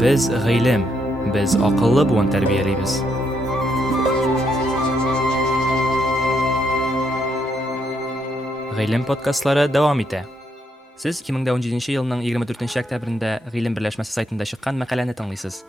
Biz гыйлем, biz акыллы буын тәрбиялибез. Гыйлем подкастлары дәвам итә. Сез 2017 елның 24 октябрендә Гыйлем берләшмәсе сайтында чыккан мәкаләне тыңлыйсыз.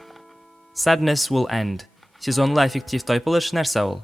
Sadness will end. Сезонлы эффектив тайпылыш нәрсә ул?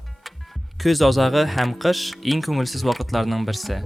Көз азагы һәм кыш иң күңелсез вакытларның берсе.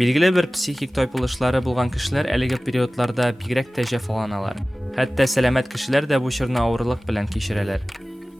Билгеле бер психик тайпылышлары булган кешеләр әлеге периодларда бигрәк тә җәфаланалар. Хәтта сәламәт кешеләр дә бу чорны авырлык белән кичерәләр.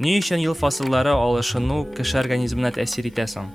Ни өчен ел фасыллары алышыну кеше организмына тәэсир итә соң?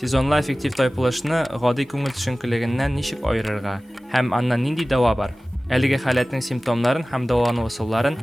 Сезонлы эффектив тайпылышны гади күңел төшенкелегеннән ничек аерырга һәм аннан нинди дәва бар? Әлеге халәтнең симптомнарын һәм дәвалану ысулларын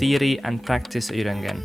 Theory and Practice өйрәнгән.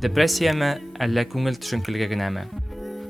Депрессиямы әллә күңел төшенкелеге генәме?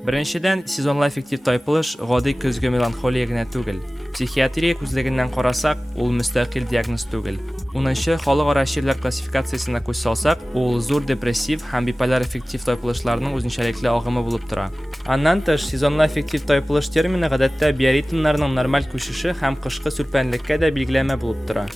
Беренчедән, сезонлы эффектив тайпылыш гади көзге меланхолия генә түгел. Психиатрия күзлегеннән карасак, ул мөстәкыйль диагноз түгел. 10нчы халыкара чирләр классификациясенә күз салсак, ул зур депрессив һәм биполяр эффектив тайпылышларның үзенчәлекле агымы булып тора. Аннан тыш, сезонлы эффектив тайпылыш термины гадәттә биоритмнарның нормаль күчеше һәм кышкы сүрпәнлеккә дә билгеләмә булып тора.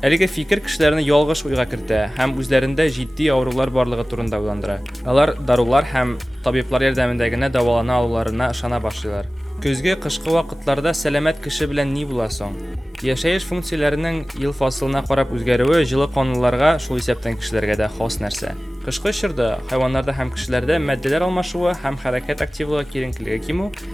Әлеге фикер кешеләрне ялгыш уйга кертә һәм үзләрендә җитди авырулар барлыгы турында уйландыра. Алар дарулар һәм табиблар ярдәмендә генә дәвалана алуларына ышана башлыйлар. Көзге кышкы вакытларда сәламәт кеше белән ни була соң? Яшәеш функцияләренең ел фасылына карап үзгәрүе җылы канлыларга, шул исәптән кешеләргә дә хас нәрсә. Кышкы чорда хайваннарда һәм кешеләрдә матдәләр алмашуы һәм хәрәкәт активлыгы киеренкелеге кимү,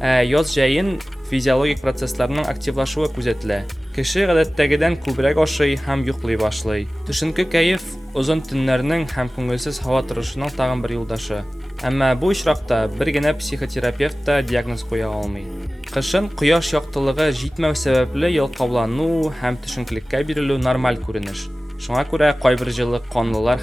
ә яз җәен физиологик процессларның активлашуы күзәтелә. Кеше гадәттәгедән күбрәк ашый һәм йоклый башлый. Төшенке кәеф озын төннәрнең һәм күңелсез һава торышының тагын бер юлдашы. Әмма бу очракта бер генә психотерапевт та диагноз куя алмый. Кышын кояш яктылыгы җитмәү сәбәпле ялкаулану һәм төшенкелеккә бирелү нормаль күренеш. Шуңа күрә кайбер җылы канлылар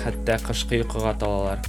хәтта кышкы йокыга талалар.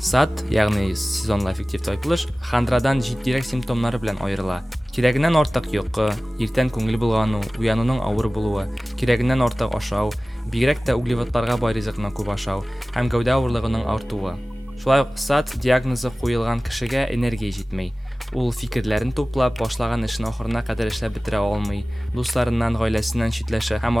Сад, ягъни сезонлы эффектив тайпылыш, хандрадан җитдирәк симптомнары белән аерыла. Кирәгеннән артык йокы, иртән күңел булгану, уянуның авыр булуы, кирәгеннән артык ашау, бигрәк тә углеводларга бай ризыкны күп ашау һәм гәүдә авырлыгының артуы. Шулай ук диагнозы куелган кешегә энергия җитмәй. Ул фикерләрен туплап, башлаган эшен ахырына кадәр эшләп бетерә алмый, дусларыннан, гаиләсеннән читләшә һәм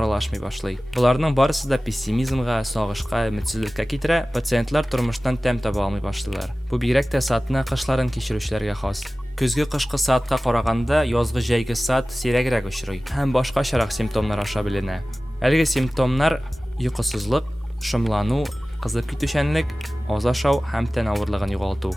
аралашмый башлый. Буларның барысы да пессимизмга, сагышка, өметсезлеккә китерә, пациентлар тормыштан тәм таба алмый башлыйлар. Бу бигрәк тә садны кышларын кичерүчеләргә хас. Көзге кышкы саатка караганда язгы җәйге саат сирәгрәк очрый һәм башкачарак симптомнар аша беленә. Әлеге симптомнар йокысызлык, шомлану, кызып китүчәнлек, аз ашау һәм тән авырлыгын югалту.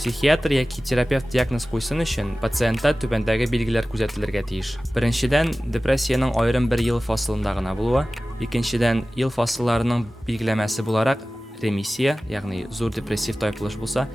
Психиатр яки терапевт диагноз куйсын өчен пациентта түбәндәге билгеләр күзәтелергә тиеш. Беренчедән, депрессиянең аерым бер ел фасылында гына булуы, икенчедән, ел фасылларының билгеләмәсе буларак ремиссия, ягъни зур депрессив тайпылыш булса,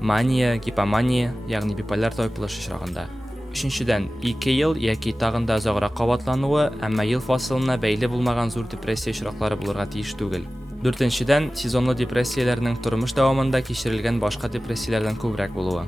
мания, гипомания, ягъни биполяр тайпылыш очрагында. Өченчедән, 2 ел яки тагын да озаграк кабатлануы, әмма ел фасылына бәйле булмаган зур депрессия очраклары булырга тиеш түгел. Дүртенчедән, сезонлы депрессияләрнең тормыш дәвамында кичерелгән башка депрессияләрдән күбрәк булуы.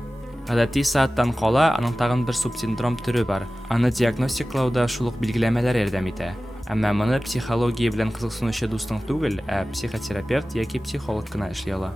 Гадәти сааттан кала аның тагын бер субсиндром төре бар. Аны диагностиклауда шул ук билгеләмәләр ярдәм итә. Әмма моны психология белән кызыксынучы дустың түгел, ә психотерапевт яки психолог кына эшли ала.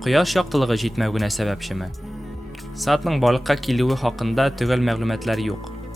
Кояш яктылыгы җитмәү генә сәбәпчеме? Саатның барлыкка килүе хакында төгәл мәгълүматлар.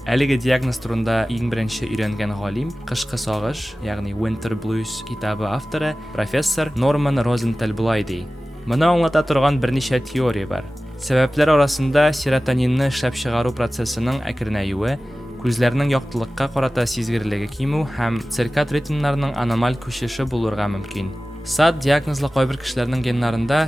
Әлеге диагноз турында иң беренче өйрәнгән галим, кышкы сагыш, ягъни Winter Blues китабы авторы профессор Норман Розенталь булай ди. Моны аңлата торган берничә теория бар. Сәбәпләр арасында серотонинны эшләп чыгару процессының әкренәюе, күзләрнең яктылыкка карата сизгерлеге кимү һәм циркад ритмнарының аномаль күчеше булырга мөмкин. Сад диагнозлы кайбер кешеләрнең геннарында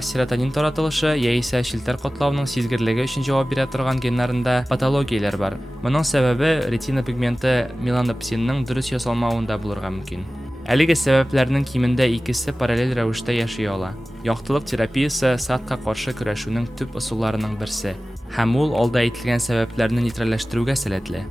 серотонин таратылышы яисә челтәр катлауның сизгерлеге өчен җавап бирә торган геннарында патологияләр бар. Моның сәбәбе ретина пигменты меланопсинның дөрес ясалмавында булырга мөмкин. Әлеге сәбәпләрнең кимендә икесе параллель рәвештә яши ала. Яктылык терапиясе садка каршы көрәшүнең төп ысулларының берсе, һәм ул алда әйтелгән сәбәпләрне нейтральләштерүгә сәләтле.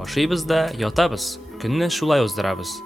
Ашыйбыз да ятабыз, көнне шулай уздырабыз.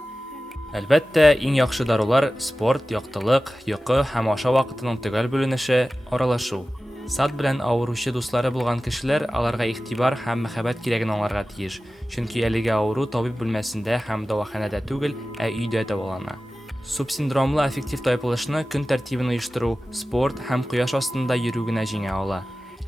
Әлбәттә, иң яхшы дарулар спорт, яктылык, йокы һәм аша вакытының төгәл бүленеше, аралашу. Сад белән авыручы дуслары булган кешеләр аларга игътибар һәм мәхәббәт кирәген аңларга тиеш, чөнки әлеге авыру табиб бүлмәсендә һәм дәваханәдә түгел, ә өйдә дәвалана. Субсиндромлы аффектив тайпылышны көн тәртибен оештыру, спорт һәм кояш астында йөрү генә җиңә ала.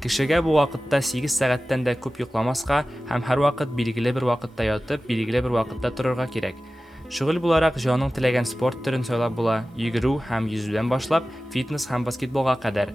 Кешегә бу вакытта 8 сәгатьтән дә күп йокламаска һәм һәр вакыт билгеле бер вакытта ятып, билгеле бер вакытта торырга кирәк. Шөгыль буларак җаның теләгән спорт төрен сайлап була, йөгерү һәм йөзүдән башлап, фитнес һәм баскетболга кадәр.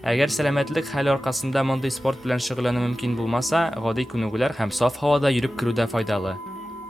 Әгәр сәламәтлек хәле аркасында мондый спорт белән шөгыльләнү мөмкин булмаса, гади күнегүләр һәм саф һавада йөреп керү дә файдалы.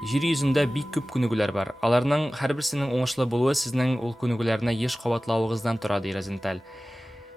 Җир йөзендә бик күп күнегүләр бар. Аларның һәрберсенең уңышлы булуы сезнең ул күнегүләрне еш кабатлавыгыздан тора, ди Розенталь.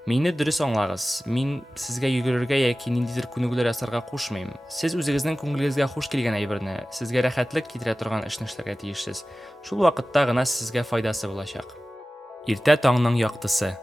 Мине дөрес аңлагыз. Мин сезгә йөгерергә яки ниндидер күнегүләр ясарга кушмыйм. Сез үзегезнең күңелегезгә хуш килгән әйберне, сезгә рәхәтлек китерә торган эшне эшләргә тиешсез. Шул вакытта гына сезгә файдасы булачак. Иртә таңның яктысы.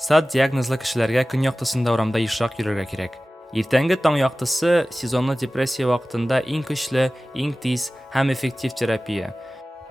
Сад диагнозлы кешеләргә көн яктысында урамда ешрак йөрергә кирәк. Иртәнге таң яктысы сезонлы депрессия вакытында иң көчле, иң тиз һәм эффектив терапия.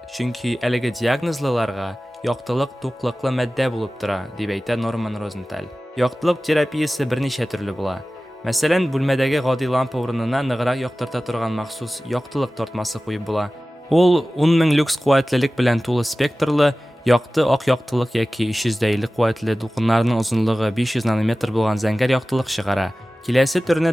Чөнки әлеге диагнозлыларга яктылык туклыклы матдә булып тора, дип әйтә Норман Розенталь. Яктылык терапиясе берничә төрле була. Мәсәлән, бүлмәдәге гади лампа урынына ныграк яктырта торган махсус яктылык тартмасы куеп була. Ул 10 мең люкс куәтлелек белән тулы спектрлы, якты ак яктылык яки 300 дәйле куәтле дулкыннарның озынлыгы 500 нанометр булган зәңгәр яктылык чыгара. Киләсе төрне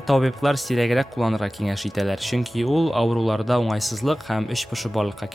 табиблар сирәгрәк кулланырга киңәш итәләр, чөнки ул авыруларда уңайсызлык һәм эч пошы барлыкка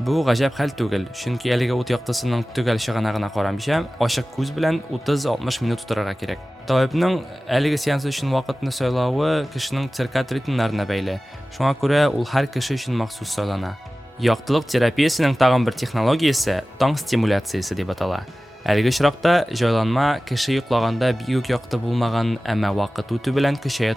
китерә. Бу гаҗәп хәл түгел, чөнки әлеге ут яктысының төгәл чыганагына карамыйча, ачык күз белән 30-60 минут утырырга кирәк. Табибның әлеге сеанс өчен вакытны сайлавы кешенең циркад ритмнарына бәйле. Шуңа күрә ул һәр кеше өчен махсус сайлана. Яктылык терапиясенең тагын бер технологиясе таң стимуляциясе дип атала. Әлеге очракта җайланма кеше йоклаганда бик үк якты булмаган, әмма вакыт үтү белән көчәя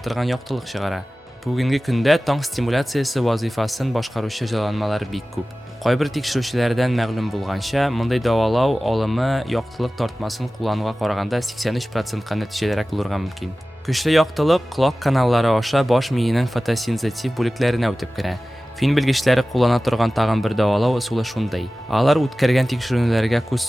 торган яктылык чыгара. Бүгенге көндә таң стимуляциясе вазифасын башкаручы җайланмалар бик күп. Кайбер тикшерүчеләрдән мәгълүм булганча, мондай дәвалау алымы яктылык тартмасын куллануга караганда 83%ка нәтиҗәлерәк булырга мөмкин. Көчле яктылык колак каналлары аша баш миенең фотосинтетив бүлекләренә үтеп керә. Фин белгечләре куллана торган тагын бер дәвалау ысулы шундый. Алар үткәргән тикшерүләргә күз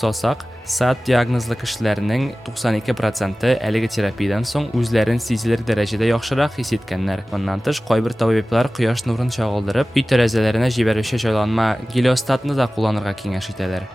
салсак, САД диагнозлы кешеләрнең 92%-ы әлеге терапиядан соң үзләрен сизелер дәрәҗәдә яхшырак хис иткәннәр. Моннан тыш, кайбер табиблар кояш нурын чагылдырып, үй тәрәзәләренә җибәрүче җайланма гелиостатны да кулланырга киңәш итәләр.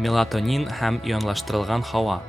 Мелатонин һәм ионлаштырылган һава.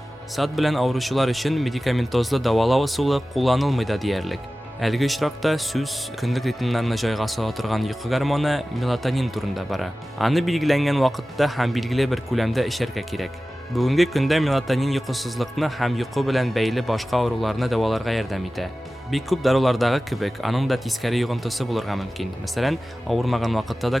САД белән авыручылар өчен медикаментозлы дәвалау ысулы кулланылмый да диярлек. Әлеге очракта сүз көнлек ритмнарны җайга сала торган йокы гормоны мелатонин турында бара. Аны билгеләнгән вакытта һәм билгеле бер күләмдә эчәргә кирәк. Бүгенге көндә мелатонин йокысызлыкны һәм йокы белән бәйле башка авыруларны дәваларга ярдәм итә. Бик күп дарулардагы кебек, аның да тискәре йогынтысы булырга мөмкин. Мәсәлән, авырмаган вакытта да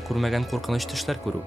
күрмәгән куркыныч төшләр күрү.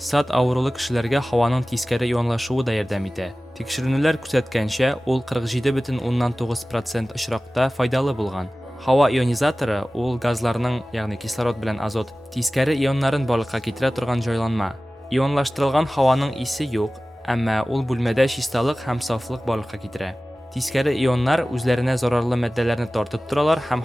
Сад авырулы кешеләргә һаваның тискәре ионлашуы да ярдәм итә. Тикшеренүләр күрсәткәнчә, ул 47,9% очракта файдалы булган. Һава ионизаторы ул газларның, ягъни кислород белән азот, тискәре ионнарын барлыкка китерә торган җайланма. Ионлаштырылган һаваның исе юк, әмма ул бүлмәдә чисталык һәм сафлык барлыкка китерә. Тискәре ионнар үзләренә зарарлы матдәләрне тартып торалар һәм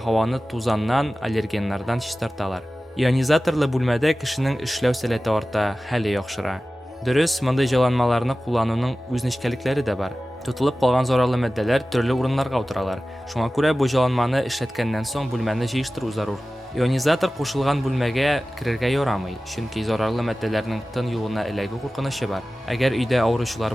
һаваны тузаннан, аллергеннардан чистарталар. Ионизаторлы бүлмәдә кешенең эшләү сәләте арта, хәле яхшыра. Дөрес, мондай җайланмаларны куллануның үз нечкәлекләре дә бар. Тотылып калган зарарлы матдәләр төрле урыннарга утыралар. Шуңа күрә бу җайланманы эшләткәннән соң бүлмәне җыештыру зарур. Ионизатор кушылган бүлмәгә керергә ярамый, чөнки зарарлы матдәләрнең тын юлына эләгү куркынычы бар. Әгәр өйдә авыручылар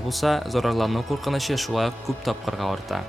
булса, зарарлану куркынычы шулай күп тапкырга арта.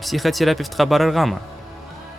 Психотерапевтка барыргамы?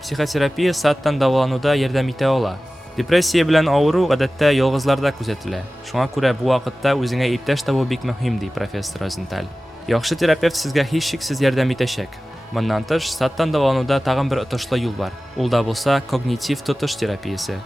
Психотерапия саттан дәвалануда ярдәм итә ала. Депрессия белән авыру гадәттә ялгызларда күзәтелә. Шуңа күрә бу вакытта үзеңә иптәш табу бик мөһим, ди профессор Розенталь. Яхшы терапевт сезгә һичшиксез ярдәм итәчәк. Моннан тыш, саттан дәвалануда тагын бер отышлы юл бар. Ул да булса когнитив тотыш терапиясе.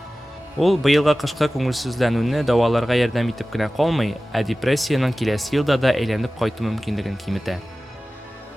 Ул быелга кышкы күңелсезләнүне дәваларга ярдәм итеп кенә калмый, ә депрессияның киләсе елда да әйләнеп кайту мөмкинлеген киметә.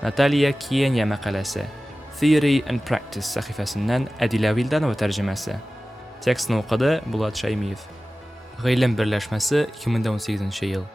Наталья Киения мәкаләсе. Theory and Practice сәхифәсеннән Әдилә Вилданова тәрҗемәсе. Текстны укыды Булат Шаймиев. Гыйлем берләшмәсе 2018 ел.